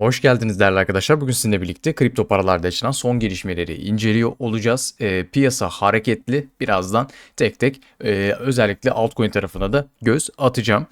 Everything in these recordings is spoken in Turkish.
Hoş geldiniz değerli arkadaşlar. Bugün sizinle birlikte kripto paralarda yaşanan son gelişmeleri inceliyor olacağız. E, piyasa hareketli. Birazdan tek tek e, özellikle altcoin tarafına da göz atacağım.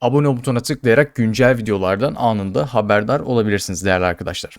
Abone ol butonuna tıklayarak güncel videolardan anında haberdar olabilirsiniz değerli arkadaşlar.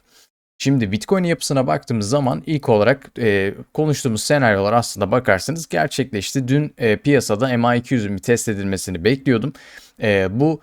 Şimdi Bitcoin yapısına baktığımız zaman ilk olarak e, konuştuğumuz senaryolar aslında bakarsanız gerçekleşti. Dün e, piyasada MA200'ün bir test edilmesini bekliyordum. E, bu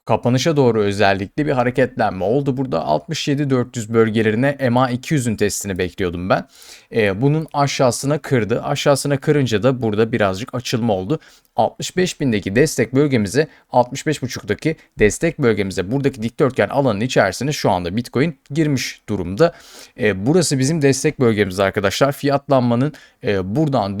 Kapanışa doğru özellikle bir hareketlenme oldu. Burada 67-400 bölgelerine MA200'ün testini bekliyordum ben. Ee, bunun aşağısına kırdı. Aşağısına kırınca da burada birazcık açılma oldu. 65.000'deki destek bölgemize 65.5'daki destek bölgemize buradaki dikdörtgen alanın içerisine şu anda Bitcoin girmiş durumda. E, burası bizim destek bölgemiz arkadaşlar. Fiyatlanmanın e, buradan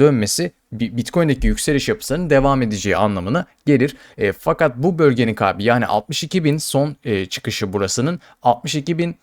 dönmesi Bitcoin'deki yükseliş yapısının devam edeceği anlamına gelir. E, fakat bu bölgenin kaybı yani 62.000 son e, çıkışı burasının 62.000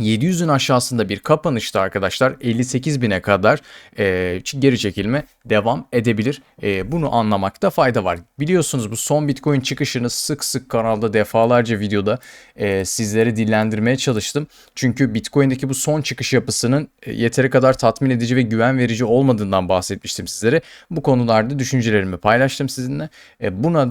700'ün aşağısında bir kapanışta arkadaşlar 58 bine kadar e, geri çekilme devam edebilir. E, bunu anlamakta fayda var. Biliyorsunuz bu son Bitcoin çıkışını sık sık kanalda defalarca videoda e, sizlere dillendirmeye çalıştım. Çünkü Bitcoin'deki bu son çıkış yapısının e, yeteri kadar tatmin edici ve güven verici olmadığından bahsetmiştim sizlere. Bu konularda düşüncelerimi paylaştım sizinle. E, buna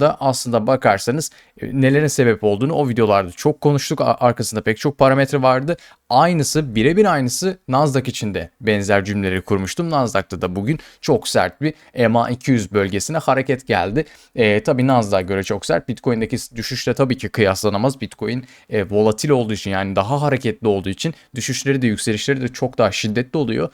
da aslında bakarsanız e, nelerin sebep olduğunu o videolarda çok konuştuk. Arkasında pek çok parametre vardı aynısı birebir aynısı Nasdaq içinde benzer cümleleri kurmuştum. Nasdaq'ta da bugün çok sert bir EMA 200 bölgesine hareket geldi. E, tabii Nasdaq'a göre çok sert. Bitcoin'deki düşüşle tabii ki kıyaslanamaz. Bitcoin e, volatil olduğu için yani daha hareketli olduğu için düşüşleri de yükselişleri de çok daha şiddetli oluyor.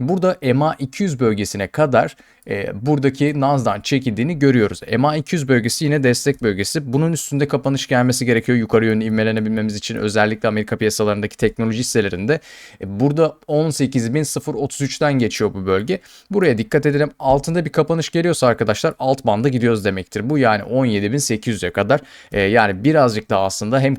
Burada EMA 200 bölgesine kadar e, buradaki Nasdaq'ın çekildiğini görüyoruz. EMA 200 bölgesi yine destek bölgesi. Bunun üstünde kapanış gelmesi gerekiyor yukarı yönlü ivmelenebilmemiz için özellikle Amerika piyasalarındaki teknoloji hisselerinde. E, burada 18.033'ten geçiyor bu bölge. Buraya dikkat edelim. Altında bir kapanış geliyorsa arkadaşlar alt banda gidiyoruz demektir. Bu yani 17.800'e kadar e, yani birazcık daha aslında hem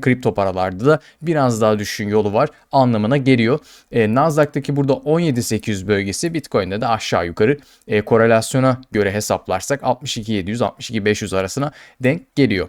kripto paralarda da biraz daha düşün yolu var anlamına geliyor. E, Nasdaq'taki burada 17.800 bölgesi Bitcoin'de de aşağı yukarı e, korelasyonu enflasyona göre hesaplarsak 62.700-62.500 arasına denk geliyor.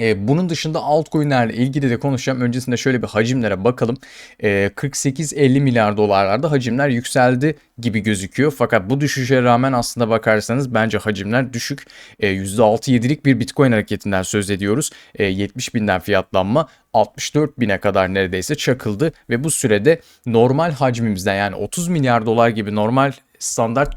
E, bunun dışında altcoin'lerle ilgili de konuşacağım. Öncesinde şöyle bir hacimlere bakalım. E, 48-50 milyar dolarlarda hacimler yükseldi gibi gözüküyor. Fakat bu düşüşe rağmen aslında bakarsanız bence hacimler düşük. E, %6-7'lik bir Bitcoin hareketinden söz ediyoruz. E, 70 binden fiyatlanma 64 bine kadar neredeyse çakıldı ve bu sürede normal hacmimizden yani 30 milyar dolar gibi normal standart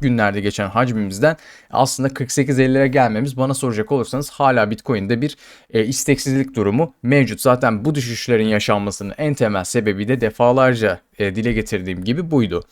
günlerde geçen hacmimizden aslında 48-50'lere gelmemiz bana soracak olursanız hala Bitcoin'de bir e, isteksizlik durumu mevcut. Zaten bu düşüşlerin yaşanmasının en temel sebebi de defalarca e, dile getirdiğim gibi buydu.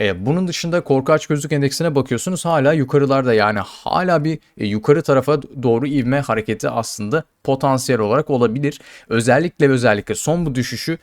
E, bunun dışında korku aç gözlük endeksine bakıyorsunuz hala yukarılarda yani hala bir e, yukarı tarafa doğru ivme hareketi aslında potansiyel olarak olabilir. Özellikle özellikle son bu düşüşü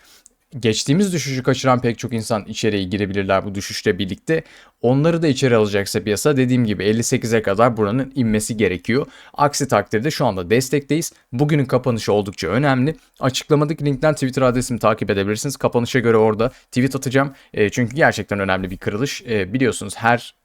geçtiğimiz düşüşü kaçıran pek çok insan içeriye girebilirler bu düşüşle birlikte. Onları da içeri alacaksa piyasa dediğim gibi 58'e kadar buranın inmesi gerekiyor. Aksi takdirde şu anda destekteyiz. Bugünün kapanışı oldukça önemli. Açıklamadaki linkten Twitter adresimi takip edebilirsiniz. Kapanışa göre orada tweet atacağım. E, çünkü gerçekten önemli bir kırılış. E, biliyorsunuz her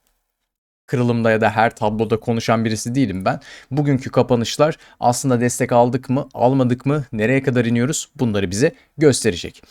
kırılımda ya da her tabloda konuşan birisi değilim ben. Bugünkü kapanışlar aslında destek aldık mı, almadık mı, nereye kadar iniyoruz bunları bize gösterecek.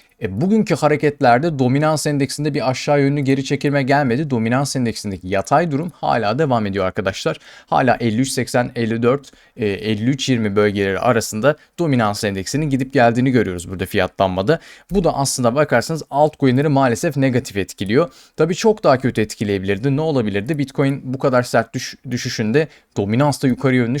E, bugünkü hareketlerde dominans endeksinde bir aşağı yönlü geri çekilme gelmedi. Dominans endeksindeki yatay durum hala devam ediyor arkadaşlar. Hala 53.80, 54, e, 53.20 bölgeleri arasında dominans endeksinin gidip geldiğini görüyoruz burada fiyatlanmada. Bu da aslında bakarsanız altcoin'leri maalesef negatif etkiliyor. Tabii çok daha kötü etkileyebilirdi. Ne olabilirdi? Bitcoin bu kadar sert düş düşüşünde dominansta yukarı yönlü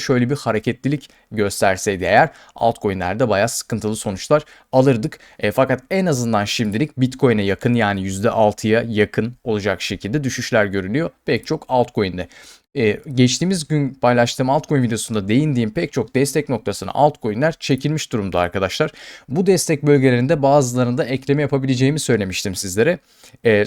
şöyle bir hareketlilik gösterseydi eğer altcoin'lerde bayağı sıkıntılı sonuçlar alırdık. E, fakat en azından şimdilik Bitcoin'e yakın yani %6'ya yakın olacak şekilde düşüşler görünüyor pek çok altcoin'de. Ee, geçtiğimiz gün paylaştığım altcoin videosunda değindiğim pek çok destek noktasına altcoin'ler çekilmiş durumda arkadaşlar. Bu destek bölgelerinde bazılarında ekleme yapabileceğimi söylemiştim sizlere. Ee,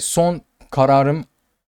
son kararım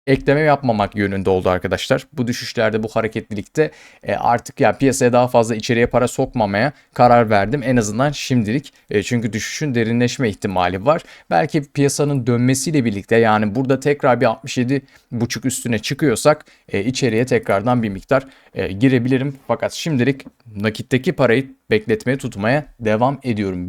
ekleme yapmamak yönünde oldu arkadaşlar. Bu düşüşlerde bu hareketlilikte e, artık ya piyasaya daha fazla içeriye para sokmamaya karar verdim. En azından şimdilik. E, çünkü düşüşün derinleşme ihtimali var. Belki piyasanın dönmesiyle birlikte yani burada tekrar bir 67 buçuk üstüne çıkıyorsak e, içeriye tekrardan bir miktar e, girebilirim. Fakat şimdilik nakitteki parayı bekletmeye tutmaya devam ediyorum.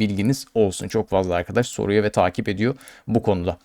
Bilginiz olsun. Çok fazla arkadaş soruyor ve takip ediyor bu konuda.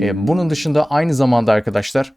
E, bunun dışında aynı zamanda arkadaşlar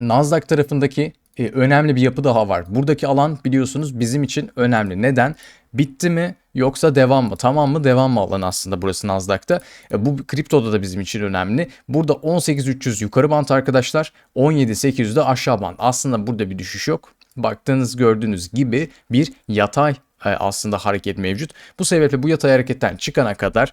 Nasdaq tarafındaki e, önemli bir yapı daha var. Buradaki alan biliyorsunuz bizim için önemli. Neden? Bitti mi yoksa devam mı? Tamam mı? Devam mı alan aslında burası Nasdaq'ta. E, bu kriptoda da bizim için önemli. Burada 18300 yukarı bant arkadaşlar. 17800 de aşağı bant. Aslında burada bir düşüş yok. Baktığınız gördüğünüz gibi bir yatay aslında hareket mevcut. Bu sebeple bu yatay hareketten çıkana kadar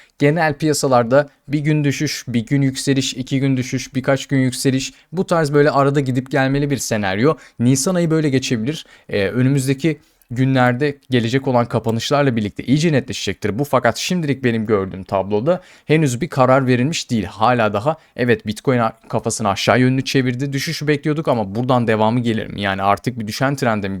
genel piyasalarda bir gün düşüş, bir gün yükseliş, iki gün düşüş, birkaç gün yükseliş bu tarz böyle arada gidip gelmeli bir senaryo. Nisan ayı böyle geçebilir. Ee, önümüzdeki günlerde gelecek olan kapanışlarla birlikte iyice netleşecektir. Bu fakat şimdilik benim gördüğüm tabloda henüz bir karar verilmiş değil. Hala daha evet Bitcoin kafasını aşağı yönlü çevirdi. Düşüşü bekliyorduk ama buradan devamı gelir mi? Yani artık bir düşen trende mi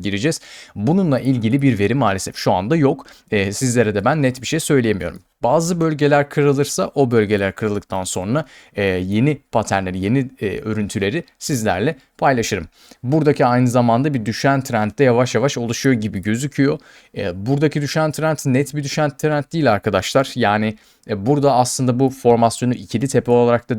gireceğiz? Bununla ilgili bir veri maalesef şu anda yok. Ee, sizlere de ben net bir şey söyleyemiyorum. Bazı bölgeler kırılırsa o bölgeler kırıldıktan sonra e, yeni paternleri, yeni e, örüntüleri sizlerle paylaşırım. Buradaki aynı zamanda bir düşen trendde yavaş yavaş oluşuyor gibi gözüküyor. E, buradaki düşen trend net bir düşen trend değil arkadaşlar. Yani e, burada aslında bu formasyonu ikili tepe olarak da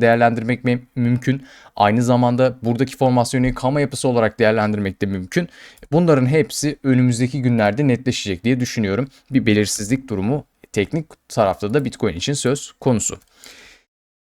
değerlendirmek mümkün. Aynı zamanda buradaki formasyonu kama yapısı olarak değerlendirmek de mümkün. Bunların hepsi önümüzdeki günlerde netleşecek diye düşünüyorum. Bir belirsizlik durumu teknik tarafta da Bitcoin için söz konusu.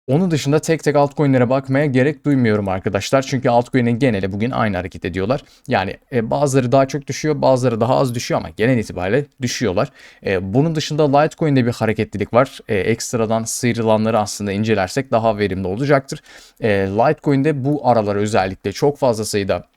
Onun dışında tek tek altcoin'lere bakmaya gerek duymuyorum arkadaşlar. Çünkü altcoin'in geneli bugün aynı hareket ediyorlar. Yani e, bazıları daha çok düşüyor, bazıları daha az düşüyor ama genel itibariyle düşüyorlar. E, bunun dışında Litecoin'de bir hareketlilik var. E, ekstradan sıyrılanları aslında incelersek daha verimli olacaktır. E, Litecoin'de bu aralar özellikle çok fazla sayıda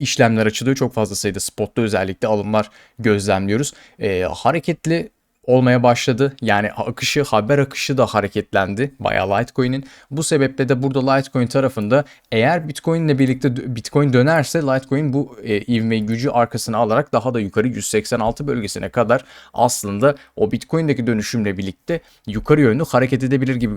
işlemler açılıyor. Çok fazla sayıda spotta özellikle alımlar gözlemliyoruz. E, hareketli olmaya başladı. Yani akışı, haber akışı da hareketlendi bayağı Litecoin'in. Bu sebeple de burada Litecoin tarafında eğer Bitcoin ile birlikte Bitcoin dönerse Litecoin bu e, ivme gücü arkasına alarak daha da yukarı 186 bölgesine kadar aslında o Bitcoin'deki dönüşümle birlikte yukarı yönlü hareket edebilir gibi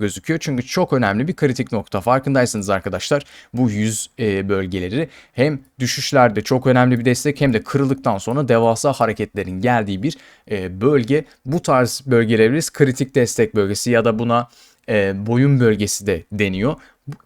gözüküyor. Çünkü çok önemli bir kritik nokta. Farkındaysınız arkadaşlar bu 100 e, bölgeleri hem düşüşlerde çok önemli bir destek hem de kırıldıktan sonra devasa hareketlerin geldiği bir e, bölge. Bu tarz bölgeleri kritik destek bölgesi ya da buna e, boyun bölgesi de deniyor.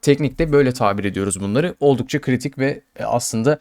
Teknikte böyle tabir ediyoruz bunları. Oldukça kritik ve e, aslında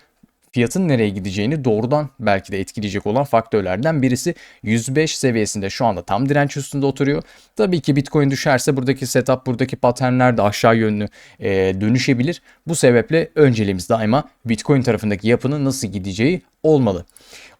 fiyatın nereye gideceğini doğrudan belki de etkileyecek olan faktörlerden birisi 105 seviyesinde şu anda tam direnç üstünde oturuyor. Tabii ki Bitcoin düşerse buradaki setup, buradaki paternler de aşağı yönlü e, dönüşebilir. Bu sebeple önceliğimiz daima Bitcoin tarafındaki yapının nasıl gideceği olmalı.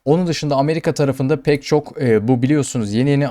Onun dışında Amerika tarafında pek çok e, bu biliyorsunuz yeni yeni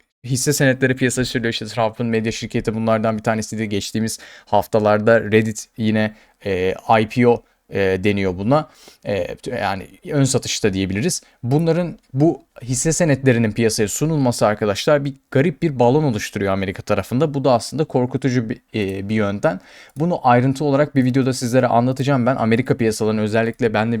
hisse senetleri piyasaya sürüyor. İşte Trump'ın medya şirketi bunlardan bir tanesiydi. Geçtiğimiz haftalarda Reddit yine e, IPO e, deniyor buna. E, yani ön satışta diyebiliriz. Bunların bu hisse senetlerinin piyasaya sunulması arkadaşlar bir garip bir balon oluşturuyor Amerika tarafında. Bu da aslında korkutucu bir, e, bir yönden. Bunu ayrıntı olarak bir videoda sizlere anlatacağım ben. Amerika piyasalarını özellikle benle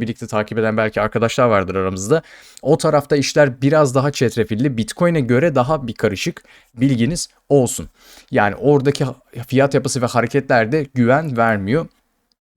birlikte takip eden belki arkadaşlar vardır aramızda. O tarafta işler biraz daha çetrefilli. Bitcoin'e göre daha bir karışık. Bilginiz olsun. Yani oradaki fiyat yapısı ve hareketlerde güven vermiyor.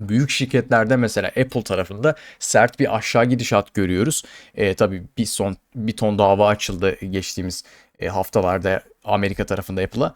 Büyük şirketlerde mesela Apple tarafında sert bir aşağı gidişat görüyoruz. E, tabii bir son bir ton dava açıldı geçtiğimiz e, haftalarda Amerika tarafında Apple'a.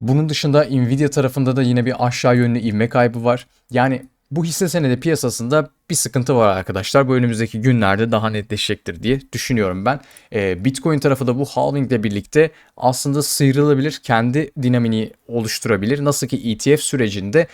Bunun dışında Nvidia tarafında da yine bir aşağı yönlü ivme kaybı var. Yani bu hisse senedi piyasasında bir sıkıntı var arkadaşlar. Bu önümüzdeki günlerde daha netleşecektir diye düşünüyorum ben. E, Bitcoin tarafı da bu halving ile birlikte aslında sıyrılabilir. Kendi dinamini oluşturabilir. Nasıl ki ETF sürecinde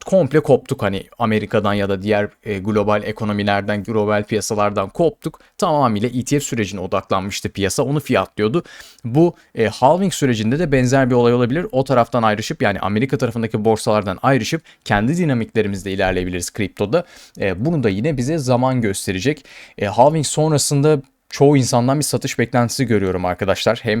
komple koptuk hani Amerika'dan ya da diğer e, global ekonomilerden, global piyasalardan koptuk. Tamamıyla ETF sürecine odaklanmıştı piyasa. Onu fiyatlıyordu. Bu e, halving sürecinde de benzer bir olay olabilir. O taraftan ayrışıp yani Amerika tarafındaki borsalardan ayrışıp kendi dinamiklerimizde ilerleyebiliriz kriptoda. E, bunu da yine bize zaman gösterecek. E, halving sonrasında çoğu insandan bir satış beklentisi görüyorum arkadaşlar. Hem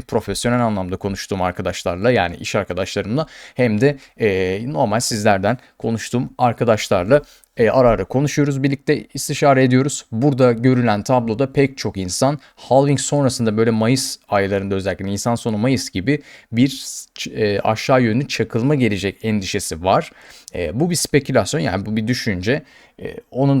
profesyonel anlamda konuştuğum arkadaşlarla yani iş arkadaşlarımla hem de e, normal sizlerden konuştuğum arkadaşlarla e, ara ara konuşuyoruz birlikte istişare ediyoruz. Burada görülen tabloda pek çok insan halving sonrasında böyle Mayıs aylarında özellikle Nisan sonu Mayıs gibi bir e, aşağı yönlü çakılma gelecek endişesi var. E, bu bir spekülasyon yani bu bir düşünce. E, onun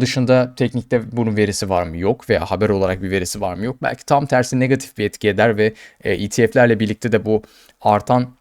dışında teknikte bunun verisi var mı yok veya haber olarak bir verisi var mı yok. Belki tam tersi negatif bir etki eder ve e, ETF'lerle birlikte de bu artan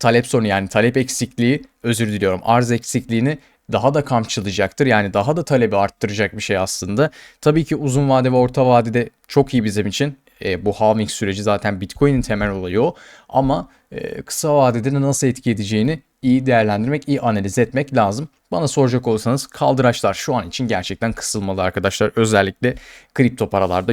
talep sorunu yani talep eksikliği özür diliyorum arz eksikliğini daha da kamçılayacaktır. Yani daha da talebi arttıracak bir şey aslında. Tabii ki uzun vade ve orta vadede çok iyi bizim için. E, bu halving süreci zaten Bitcoin'in temel olayı o. Ama e, kısa vadede de nasıl etki edeceğini iyi değerlendirmek, iyi analiz etmek lazım. Bana soracak olursanız kaldıraçlar şu an için gerçekten kısılmalı arkadaşlar. Özellikle kripto paralarda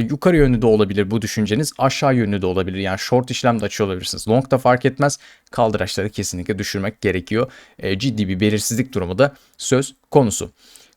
yukarı yönlü de olabilir bu düşünceniz, aşağı yönlü de olabilir. Yani short işlem de açıyor olabilirsiniz. Long da fark etmez. Kaldıraçları kesinlikle düşürmek gerekiyor. E, ciddi bir belirsizlik durumu da söz konusu.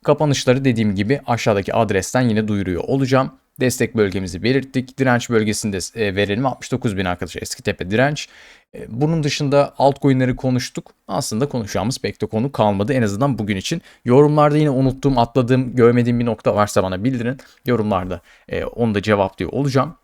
Kapanışları dediğim gibi aşağıdaki adresten yine duyuruyor olacağım. Destek bölgemizi belirttik. Direnç bölgesinde e, verelim 69 bin arkadaşlar eski tepe direnç. E, bunun dışında altcoin'leri konuştuk. Aslında konuşacağımız pek de konu kalmadı en azından bugün için. Yorumlarda yine unuttuğum, atladığım, görmediğim bir nokta varsa bana bildirin. Yorumlarda e, onu da cevaplıyor olacağım.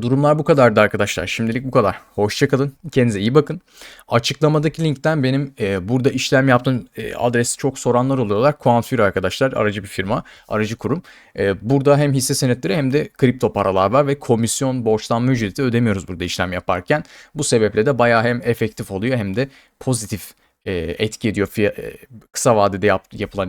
Durumlar bu kadardı arkadaşlar. Şimdilik bu kadar. Hoşçakalın. Kendinize iyi bakın. Açıklamadaki linkten benim e, burada işlem yaptığım e, adresi çok soranlar oluyorlar. Quantfire arkadaşlar. Aracı bir firma. Aracı kurum. E, burada hem hisse senetleri hem de kripto paralar var ve komisyon borçlanma ücreti ödemiyoruz burada işlem yaparken. Bu sebeple de bayağı hem efektif oluyor hem de pozitif e, etki ediyor fiy- e, kısa vadede yap, yapılan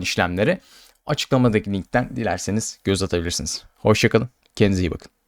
işlemleri. Açıklamadaki linkten dilerseniz göz atabilirsiniz. Hoşçakalın. Kendinize iyi bakın.